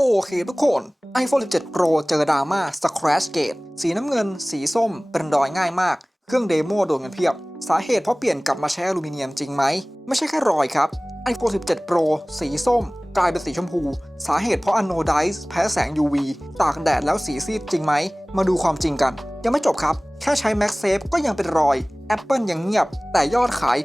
โอเคทุกคน iPhone 17 Pro เจอดราม่า Scratch Gate สีน้ำเงิน สีส้ม เป็นรอยง่ายมาก เครื่องเดโมโดนกันเพียบ สาเหตุเพราะเปลี่ยนกลับมาใช้อลูมิเนียมจริงไหม ไม่ใช่แค่รอยครับ iPhone 17 Pro สีส้ม กลายเป็นสีชมพู สาเหตุเพราะ Anodize แพ้แสง UV ตากแดดแล้วสีซีดจริงไหม มาดูความจริงกัน ยังไม่จบครับ แค่ใช้ MagSafe ก็ยังเป็นรอย Apple ยังเงียบ แต่ยอดขาย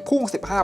พุ่ง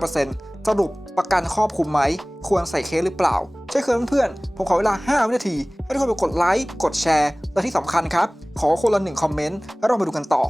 15% สรุปประกันครอบคลุมไหม ควรใส่เคสหรือเปล่า ใช่เคยเพื่อนๆ ผมขอเวลา 5 วินาที ให้ทุกคนไปกดไลค์ กดแชร์ และที่สำคัญครับ ขอคนละหนึ่งคอมเมนต์ แล้วเรามาดูกันต่อ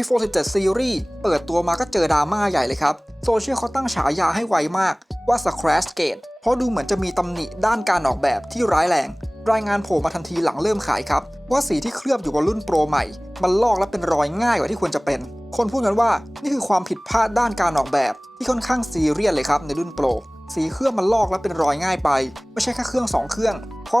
iPhone 17 Series เปิดตัวมาก็เจอดราม่าใหญ่เลยครับ โซเชียลเขาตั้งฉายาให้ไวมากว่า Scratch Gate เพราะดูเหมือนจะมีตำหนิด้านการออกแบบที่ร้ายแรง รายงานโผล่มาทันทีหลังเริ่มขายครับ ว่าสีที่เคลือบอยู่บนรุ่นโปรใหม่ มันลอกและเป็นรอยง่ายกว่าที่ควรจะเป็น คนพูดกันว่านี่คือความผิดพลาดด้านการออกแบบ ที่ค่อนข้างซีเรียสเลยครับในรุ่นโปรสีเคลือบมันลอกและเป็นรอยง่ายไป ไม่ใช่แค่เครื่อง 2 เครื่อง เพราะ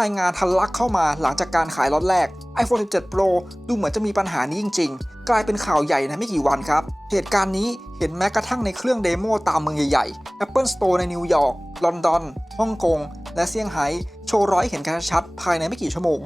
รายงานทันลักเข้ามาหลังจากการขายล็อตแรก iPhone 17 Pro ดูเหมือนจะมีปัญหานี้จริง ๆ กลายเป็นข่าวใหญ่ในไม่กี่วันครับ เหตุการณ์นี้เห็นแม้กระทั่งในเครื่องเดโมตามเมืองใหญ่ๆ Apple Store ในนิวยอร์ก ลอนดอน ฮ่องกง และเซี่ยงไฮ้ โชว์ร้อยเห็นกันชัดภายในไม่กี่ชั่วโมง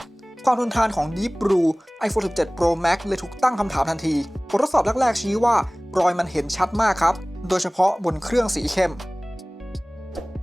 ความทนทานของ Deep Blue iPhone 17 Pro Max เลยถูกตั้งคำถามทันที ผลทดสอบแรกๆชี้ว่ารอยมันเห็นชัดมากครับ โดยเฉพาะบนเครื่องสีเข้ม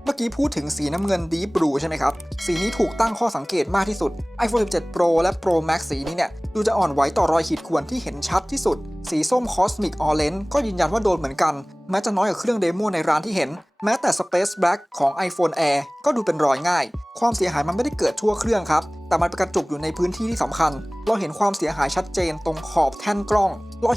เมื่อกี้พูดถึงสีน้ำเงิน Deep Blue ใช่ไหมครับ สีนี้ถูกตั้งข้อสังเกตมากที่สุด iPhone 17 Pro และ Pro Max สีนี้เนี่ยดูจะอ่อนไหวต่อรอยขีดข่วนที่เห็นชัดที่สุด สีส้ม Cosmic Orange ก็ยืนยันว่าโดนเหมือนกัน แม้จะน้อยกว่าเครื่องเดโมในร้านที่เห็น แม้แต่ Space Black ของ iPhone Air ก็ดูเป็นรอยง่าย ความเสียหายมันไม่ได้เกิดทั่วเครื่องครับ แต่มันไปกระจุกอยู่ในพื้นที่ที่สำคัญ เราเห็นความเสียหายชัดเจนตรงขอบแท่นกล้อง รอย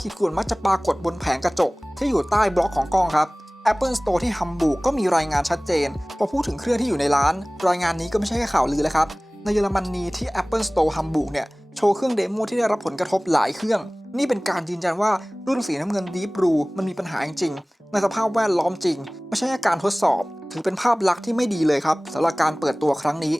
ขีดข่วนมักจะปรากฏบนแผงกระจก ที่อยู่ใต้บล็อกของกล้องครับ Apple Store ที่ฮัมบูร์กก็มีรายงานชัดเจน พอพูดถึงเครื่องที่อยู่ในร้าน รายงานนี้ก็ไม่ใช่แค่ข่าวลือแล้วครับ ในเยอรมนีที่ Apple Store ฮัมบูร์กเนี่ย โชว์เครื่องเดโมที่ได้รับผลกระทบหลายเครื่อง นี่เป็นการยืนยันว่ารุ่นสีน้ำเงิน Deep Blue มันมีปัญหาจริง ในสภาพแวดล้อมจริง ไม่ใช่การทดสอบ ถือเป็นภาพลักษณ์ที่ไม่ดีเลยครับสำหรับการเปิดตัวครั้งนี้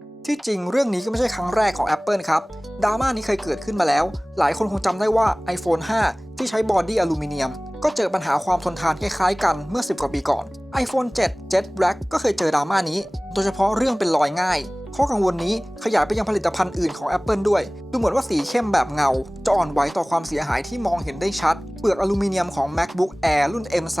ที่จริงเรื่องนี้ก็ไม่ใช่ครั้งแรกของ Apple ครับดราม่านี้เคยเกิดขึ้นมาแล้ว หลายคนคงจำได้ว่า iPhone 5 ที่ใช้บอดี้อลูมิเนียม ก็เจอปัญหาความทนทานคล้ายๆกันเมื่อ 10 กว่าปีก่อน iPhone 7 Jet Black ก็เคยเจอดราม่านี้ โดยเฉพาะเรื่องเป็นรอยง่าย ข้อกังวลนี้ขยายไปยังผลิตภัณฑ์อื่นของ Apple ด้วย ดูเหมือนว่าสีเข้มแบบเงา จะอ่อนไหวต่อความเสียหายที่มองเห็นได้ชัด เปลือกอลูมิเนียมของ MacBook Air รุ่น M3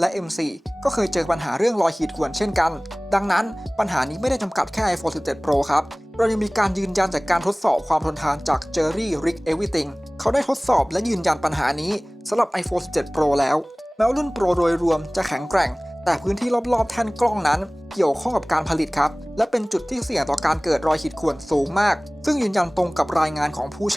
และ M4 ก็เคยเจอปัญหาเรื่องรอยขีดข่วนเช่นกัน ดังนั้นปัญหานี้ไม่ได้จำกัดแค่ iPhone 17 Pro ครับเรายังมีการยืนยันจากการทดสอบความทนทานจาก Jerry Rig Everything เขาได้ทดสอบและยืนยันปัญหานี้สำหรับ iPhone 17 Pro แล้ว แม้ว่ารุ่น Pro โดยรวมจะแข็งแกร่ง แต่พื้นที่รอบๆแท่นกล้องนั้นเกี่ยวข้องกับการผลิตครับ และเป็นจุดที่เสี่ยงต่อการเกิดรอยขีดข่วนสูงมาก ซึ่งยืนยันตรงกับรายงานของผู้ใ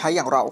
ช้อย่างเรา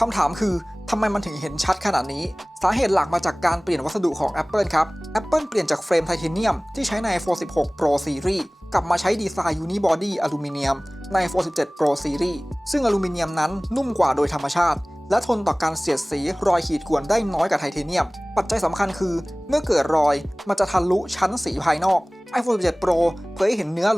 คำถามคือทำไมมันถึงเห็นชัดขนาดนี้ สาเหตุหลักมาจากการเปลี่ยนวัสดุของ Apple ครับ Apple เปลี่ยนจากเฟรมไทเทเนียมที่ใช้ใน iPhone 16 Pro Series กลับมาใช้ดีไซน์ Unibody อลูมิเนียมใน iPhone 17 Pro Series ซึ่งอลูมิเนียมนั้นนุ่มกว่าโดยธรรมชาติ และทนต่อการเสียดสีรอยขีดข่วนได้น้อยกว่าไทเทเนียม ปัจจัยสำคัญคือ เมื่อเกิดรอยมันจะทะลุชั้นสีภายนอก iPhone 17 Pro เผยให้เห็นเนื้ออ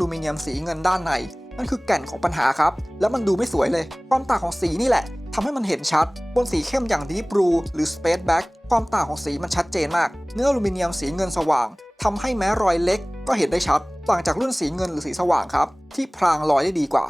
ลูมิเนียมสีเงินด้านในนั่นคือแก่นของปัญหาครับ แล้วมันดูไม่สวยเลย ความต่างของสีนี่แหละทำให้มันเห็นชัด บนสีเข้มอย่าง Deep Blue หรือ Space Black ความต่างของสีมันชัดเจนมาก เนื้ออลูมิเนียมสีเงินสว่างทำให้แม้รอยเล็กก็เห็นได้ชัด ต่างจากรุ่นสีเงินหรือสีสว่างครับ ที่พรางรอยได้ดีกว่า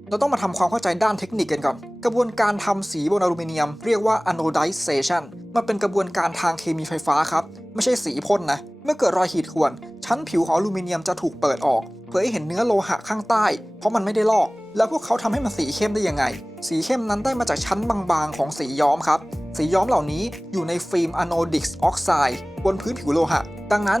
เราต้องมาทำความเข้าใจด้านเทคนิคกันก่อน กระบวนการทำสีบนอลูมิเนียม เรียกว่า anodization มันเป็นกระบวนการทางเคมีไฟฟ้าครับ ไม่ใช่สีพ่นนะ เมื่อเกิดรอยขีดข่วน ชั้นผิวของอลูมิเนียมจะถูกเปิดออกเผยให้เห็นเนื้อโลหะข้างใต้ เพราะมันไม่ได้ลอก แล้วพวกเขาทำให้มันสีเข้มได้ยังไง สีเข้มนั้นได้มาจากชั้นบางๆ ของสีย้อมครับ สีย้อมเหล่านี้อยู่ในฟิล์มอะโนดิกออกไซด์บนพื้นผิวโลหะ ดังนั้น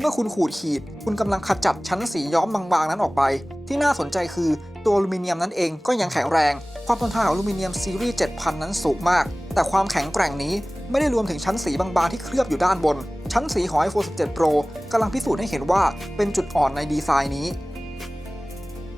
เมื่อคุณขูดขีด คุณกำลังขจัดชั้นสีย้อมบางๆนั้นออกไป ที่น่าสนใจคือตัวอลูมิเนียมนั้นเองก็ยังแข็งแรง ความทนทานของอลูมิเนียมซีรีส์ 7000 นั้นสูงมาก แต่ความแข็งแกร่งนี้ไม่ได้รวมถึงชั้นสีบางๆ ที่เคลือบอยู่ด้านบน ชั้นสีของ iPhone 17 Pro กำลังพิสูจน์ให้เห็นว่าเป็นจุดอ่อนในดีไซน์นี้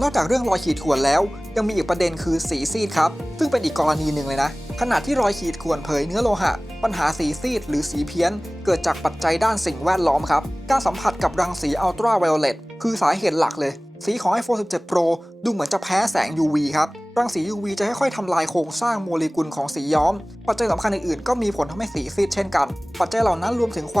นอกจากเรื่องรอยขีดข่วนแล้ว ยังมีอีกประเด็นคือสีซีดครับ ซึ่งเป็นอีกกรณีหนึ่งเลยนะ ขณะที่รอยขีดข่วนเผยเนื้อโลหะ ปัญหาสีซีดหรือสีเพี้ยน เกิดจากปัจจัยด้านสิ่งแวดล้อมครับ การสัมผัสกับรังสีอัลตราไวโอเลตคือสาเหตุหลักเลย สีของ iPhone 17 Pro ดูเหมือนจะแพ้แสง UV ครับ รังสี UV จะค่อยๆทำลายโครงสร้างโมเลกุลของสีย้อม ปัจจัยสำคัญอื่นๆ ก็มีผลทำให้สีซีดเช่นกัน ปัจจัยเหล่านั้นรวมถึงคว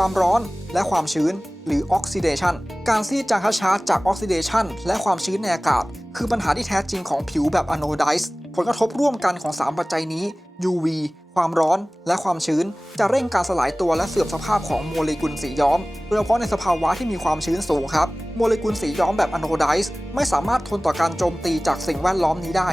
ามร้อนและความชื้น หรือ oxidation การซีดจางช้าๆจาก oxidation และความชื้นในอากาศ คือปัญหาที่แท้จริงของผิวแบบ anodized ผลกระทบร่วมกันของ 3 ปัจจัยนี้ UV ความร้อนและความชื้น จะเร่งการสลายตัวและเสื่อมสภาพของโมเลกุลสีย้อม โดยเฉพาะในสภาวะที่มีความชื้นสูงครับ โมเลกุลสีย้อมแบบอะโนไดซ์ไม่สามารถทนต่อการโจมตีจากสิ่งแวดล้อมนี้ได้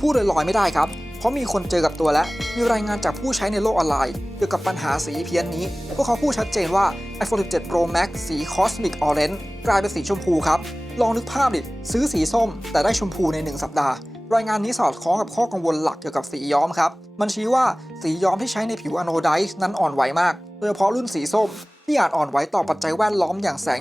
พูดลอยๆไม่ได้ครับ เพราะมีคนเจอกับตัวแล้วมีรายงานจากผู้ใช้ในโลกออนไลน์ เกี่ยวกับปัญหาสีเพี้ยนนี้ พวกเขาพูดชัดเจนว่า iPhone 17 Pro Max สี Cosmic Orange กลายเป็นสีชมพูครับ ลองนึกภาพดิ ซื้อสีส้ม แต่ได้ชมพูใน 1 สัปดาห์ รายงานนี้สอดคล้องกับข้อกังวลหลักเกี่ยวกับสีย้อมครับ มันชี้ว่าสีย้อมที่ใช้ในผิวอะโนไดซ์นั้นอ่อนไหวมาก โดยเฉพาะรุ่นสีส้ม ที่อาจอ่อนไหวต่อปัจจัยแวดล้อมอย่างแสง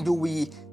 UV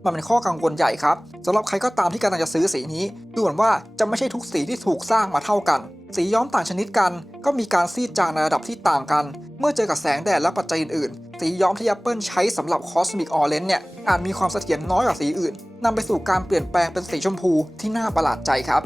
มันเป็นข้อกังวลใหญ่ครับสำหรับใครก็ตามที่กำลังจะซื้อสีนี้ ดูเหมือนว่าจะไม่ใช่ทุกสีที่ถูกสร้างมาเท่ากัน สีย้อมต่างชนิดกัน ก็มีการซีดจางในระดับที่ต่างกัน เมื่อเจอกับแสงแดดและปัจจัยอื่นๆสีย้อมที่ Apple ใช้สำหรับ Cosmic Orange เนี่ยอาจมีความเสถียรน้อยกว่าสีอื่นนำไปสู่การเปลี่ยนแปลงเป็นสีชมพูที่น่าประหลาดใจครับ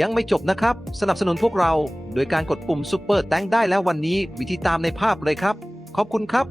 ยังไม่จบนะครับ สนับสนุนพวกเรา โดยการกดปุ่ม Super แตงได้แล้ววันนี้ วิธีตามในภาพเลยครับ ขอบคุณครับ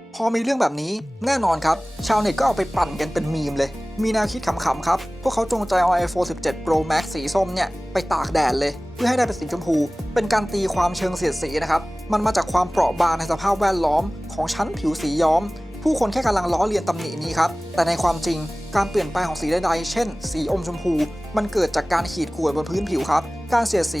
พอมีเรื่องแบบนี้แน่นอนครับ ชาวเน็ตก็เอาไปปั่นกันเป็นมีมเลย มีแนวคิดขำๆครับ พวกเขาจงใจเอา iPhone 17 Pro Max สีส้มเนี่ย ไปตากแดดเลย เพื่อให้ได้เป็นสีชมพู เป็นการตีความเชิงเสียดสีนะครับ มันมาจากความเปราะบางในสภาพแวดล้อมของชั้นผิวสีย้อม ผู้คนแค่กำลังล้อเลียนตำหนินี้ครับ แต่ในความจริงการเปลี่ยนแปลงของสีใดๆ เช่น สีอมชมพู มันเกิดจากการขีดข่วนบนพื้นผิวครับ การเสียดสี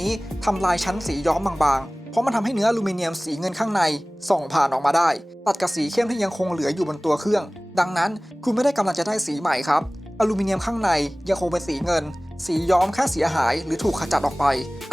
นี้ทำลายชั้นสีย้อมบางๆ เพราะมันทำให้เนื้ออลูมิเนียมสีเงินข้างในส่องผ่านออกมาได้ ตัดกับสีเข้มที่ยังคงเหลืออยู่บนตัวเครื่อง ดังนั้นคุณไม่ได้กำลังจะได้สีใหม่ครับอลูมิเนียมข้างในยังคงเป็นสีเงิน สีย้อมแค่เสียหายหรือถูกขจัดออกไป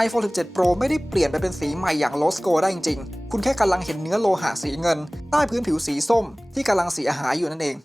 iPhone 17 Pro ไม่ได้เปลี่ยนไปเป็นสีใหม่อย่าง Lost Go ได้จริงๆ คุณแค่กำลังเห็นเนื้อโลหะสีเงิน ใต้พื้นผิวสีส้มที่กำลังเสียหายอยู่นั่นเอง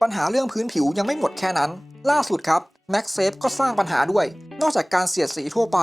ปัญหาเรื่องพื้นผิวยังไม่หมดแค่นั้น ล่าสุดครับ MagSafe ก็สร้างปัญหาด้วย นอกจากการเสียดสีทั่วไป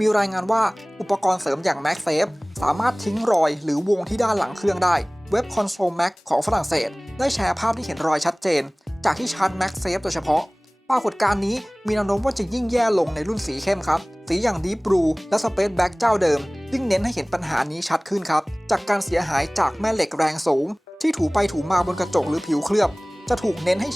มีรายงานว่าอุปกรณ์เสริมอย่าง MagSafe สามารถทิ้งรอยหรือวงที่ด้านหลังเครื่องได้ เว็บ Console Mac ของฝรั่งเศส ได้แชร์ภาพที่เห็นรอยชัดเจน จากที่ชาร์จ MagSafe โดยเฉพาะ ปรากฏการณ์นี้มีแนวโน้มว่าจะยิ่งแย่ลงในรุ่นสีเข้มครับ สีอย่าง Deep Blue และ Space Black เจ้าเดิม ยิ่งเน้นให้เห็นปัญหานี้ชัดขึ้นครับ จากการเสียหายจากแม่เหล็กแรงสูง ที่ถูไปถูมาบนกระจกหรือผิวเคลือบ จะถูกเน้นให้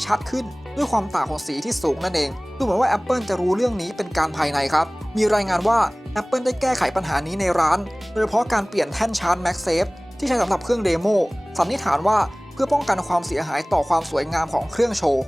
ชัดขึ้น ด้วยความต่างของสีที่สูงนั่นเอง ดูเหมือนว่า Apple จะรู้เรื่องนี้เป็นการภายในครับ มีรายงานว่า Apple ได้แก้ไขปัญหานี้ในร้าน โดยเฉพาะการเปลี่ยนแท่นชาร์จ MagSafe ที่ใช้สำหรับเครื่องเดโมสันนิษฐานว่าเพื่อป้องกันความเสียหายต่อความสวยงามของเครื่องโชว์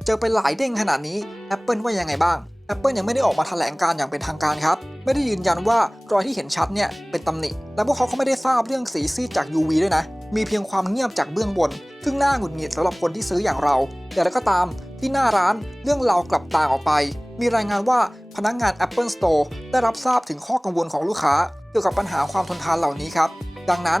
เจอไปหลายเด้งขนาดนี้ Apple ว่ายังไงบ้าง Apple ยังไม่ได้ออกมาแถลงการอย่างเป็นทางการครับ ไม่ได้ยืนยันว่ารอยที่เห็นชัดเนี่ยเป็นตำหนิ และพวกเขาก็ไม่ได้ทราบเรื่องสีซีดจาก UV ด้วยนะ มีเพียงความเงียบจากเบื้องบน ซึ่งน่าหงุดหงิดสำหรับคนที่ซื้ออย่างเรา แต่แล้วก็ตามที่หน้าร้านเรื่องราวกลับต่างออกไป มีรายงานว่าพนักงาน Apple Store ได้รับทราบถึงข้อกังวลของลูกค้า เกี่ยวกับปัญหาความทนทานเหล่านี้ครับ ดังนั้น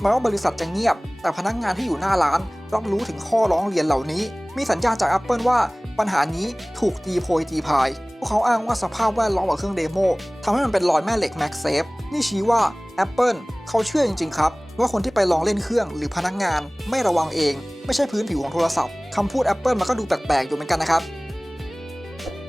แม้ว่าบริษัทจะเงียบ แต่พนักงานที่อยู่หน้าร้าน รับรู้ถึงข้อร้องเรียนเหล่านี้ มีสัญญาณจาก Apple ว่าปัญหานี้ถูกตีโพยตีพาย พวกเขาอ้างว่าสภาพแวดล้อมกับเครื่องเดโมทำให้มันเป็นรอยแม่เหล็ก MagSafe นี่ชี้ว่า Apple เขาเชื่อจริงๆครับ ว่าคนที่ไปลองเล่นเครื่องหรือพนักงาน ไม่ระวังเอง ไม่ใช่พื้นผิวของโทรศัพท์คำพูด Apple มันก็ดูแปลกๆอยู่เหมือนกันนะครับ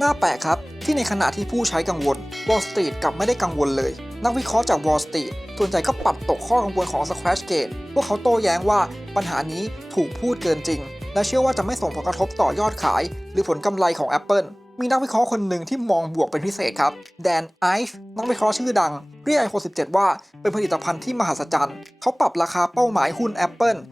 น่าแปลกครับ ที่ในขณะที่ผู้ใช้กังวล Wall Street กลับไม่ได้กังวลเลย นักวิเคราะห์จาก Wall Street ส่วนใหญ่ก็ปัดตกข้อกังวลของ Scratchgate พวกเขาโต้แย้งว่าปัญหานี้ถูกพูดเกินจริง และเชื่อว่าจะไม่ส่งผลกระทบต่อยอดขาย หรือผลกำไรของ Apple มีนักวิเคราะห์คนหนึ่งที่มองบวกเป็นพิเศษครับ แดนไอฟ์นักวิเคราะห์ชื่อดัง เรียก iPhone 17 ว่าเป็นผลิตภัณฑ์ที่มหัศจรรย์ เขาปรับราคาเป้าหมายหุ้น Apple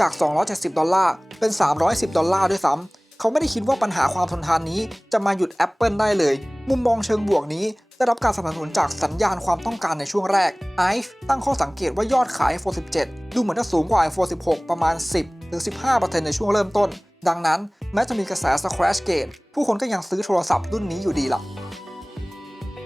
จาก 270 ดอลลาร์ เป็น 310 ดอลลาร์ด้วยซ้ำ เขาไม่ได้คิดว่าปัญหาความทนทานนี้จะมาหยุด Apple ได้เลย มุมมองเชิงบวกนี้ได้รับการสนับสนุนจากสัญญาณความต้องการในช่วงแรก iPhone ตั้งข้อสังเกตว่ายอดขาย iPhone 17 ดูเหมือนจะสูงกว่า iPhone 16 ประมาณ 10 ถึง 15%ในช่วงเริ่มต้น ดังนั้น แม้จะมีกระแส Scratchgate ผู้คนก็ยังซื้อโทรศัพท์รุ่นนี้อยู่ดีล่ะ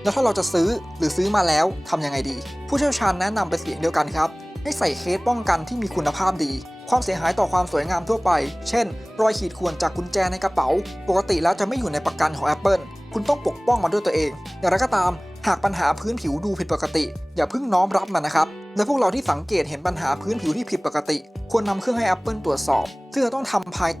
แล้วถ้าเราจะซื้อหรือซื้อมาแล้วทำยังไงดี ผู้เชี่ยวชาญแนะนำเป็นเสียงเดียวกันครับ ให้ใส่เคสป้องกันที่มีคุณภาพดี ความเสียหายต่อความสวยงามทั่วไป เช่น รอยขีดข่วนจากกุญแจในกระเป๋า ปกติแล้วจะไม่อยู่ในประกันของ Apple คุณต้องปกป้องมันด้วยตัวเอง อย่างไรก็ตาม หากปัญหาพื้นผิวดูผิดปกติ อย่าเพิ่งน้อมรับมันนะครับ และพวกเราที่สังเกตเห็นปัญหาพื้นผิวที่ผิดปกติ ควรนำเครื่องให้ Apple ตรวจสอบ ซึ่งจะต้องทำภายใ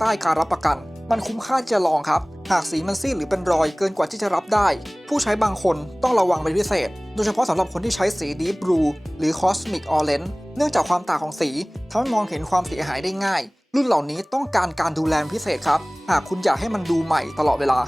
ต้การรับประกัน มันคุ้มค่าจะลองครับ หากสีมันซีดหรือเป็นรอยเกินกว่าที่จะรับได้ ผู้ใช้บางคนต้องระวังเป็นพิเศษ โดยเฉพาะสำหรับคนที่ใช้สี Deep Blue หรือ Cosmic Orange เนื่องจากความต่างของสีทำให้มองเห็นความเสียหายได้ง่าย รุ่นเหล่านี้ต้องการการดูแลพิเศษครับ หากคุณอยากให้มันดูใหม่ตลอดเวลา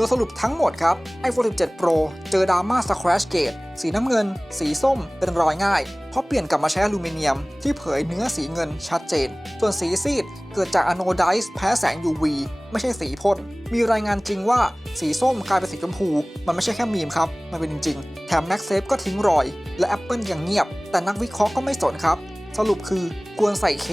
ดยสรุปทั้งหมดครับ iPhone 17 Pro เจอดราม่า Scratch Gate สีน้ำเงิน สีส้ม เป็นรอยง่าย เพราะเปลี่ยนกลับมาใช้อลูมิเนียม ที่เผยเนื้อสีเงินชัดเจน ส่วนสีซีดเกิดจากอะโนไดซ์แพ้แสง UV ไม่ใช่สีพ่น มีรายงานจริงว่าสีส้มกลายเป็นสีชมพู มันไม่ใช่แค่มีมครับ มันเป็นจริงๆแถม MagSafe ก็ทิ้งรอย และ Apple ยังเงียบ แต่นักวิเคราะห์ก็ไม่สนครับ สรุปคือควรใส่เค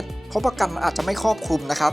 ส เพราะประกันมันอาจจะไม่ครอบคลุมนะครับ